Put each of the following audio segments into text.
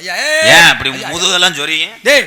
ஐயா ஏன் அப்படி முதுகெல்லாம் சொரியும் டேய்.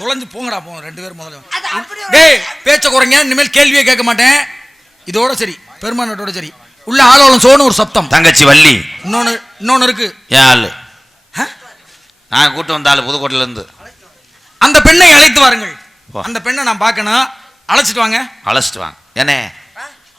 தொலைஞ்சு போங்கடா போங்க ரெண்டு பேரும் முதல்ல. டேய் பேச்ச குறைங்க இனிமேல் கேள்வியே கேட்க மாட்டேன். இதோட சரி பெருமானோட சரி. உள்ள ஆளோളം சோன்னு ஒரு சப்தம். தங்கச்சி வள்ளி. இன்னொன்னு இன்னொன்னு இருக்கு. ஏன் ஆளு? நான் கூட்டு வந்த ஆளு புதுக்கோட்டையில இருந்து. அந்த பெண்ணை அழைத்து வாருங்கள். அந்த பெண்ணை நான் பார்க்கணும். அழைச்சிட்டு வாங்க. அழைச்சிட்டு வாங்க. ஏனே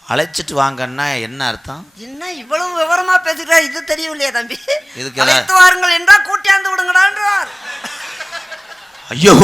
அழைச்சிட்டு வாங்கன்னா என்ன அர்த்தம்? என்ன இவ்வளவு விவரமா பேசுகிறா இது தெரியவில்லையா தம்பி. இதுக்கு அழைத்து வாருங்கள் என்றா கூட்டியாந்து விடுங்கடான்றார். ஐயோ?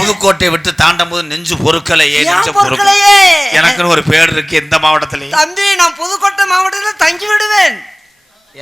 புதுக்கோட்டை விட்டு தாண்டும் போது நெஞ்சு பொருட்களை ஏன் நெஞ்ச பொருட்களையே எனக்குன்னு ஒரு பேர் இருக்கு இந்த மாவட்டத்திலேயே தம்பி நான் புதுக்கோட்டை மாவட்டத்தில் தங்கி விடுவேன்.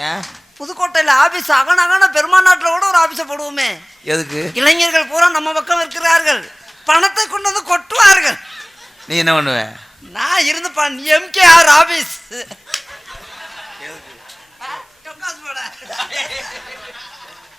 ஏன்? புதுக்கோட்டையில் ஆபீஸ் அகனகன பெருமாநாட்டில் கூட ஒரு ஆபீஸை போடுவோமே. எதுக்கு? இளைஞர்கள் பூரா நம்ம பக்கம் இருக்கிறார்கள். பணத்தை கொண்டு வந்து கொட்டுவார்கள். நீ என்ன பண்ணுவ? நான் இருந்து எம்கேஆர் ஆபீஸ்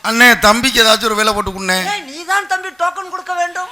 அண்ணே தம்பிக்கு ஏதாச்சும் ஒரு வேலை போட்டு கொடுண்ணே. நீதான் தம்பி டோக்கன் கொடுக்க வேண்டும்.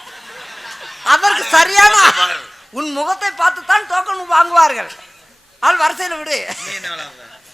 அதற்கு சரியான உன் முகத்தை பார்த்து தான் டோக்கன் வாங்குவார்கள். ஆள் வரிசையில் விடு.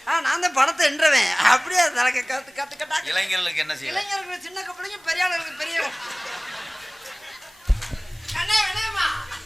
ஆ நான் தான் பணத்தை என்றவேன். அப்படியே கத்து கத்து கட்டா இளைஞர்களுக்கு என்ன செய்யலாம் இளைஞர்களுக்கு சின்ன கப்பலையும் பெரிய ஆளுகளுக்கு பெரிய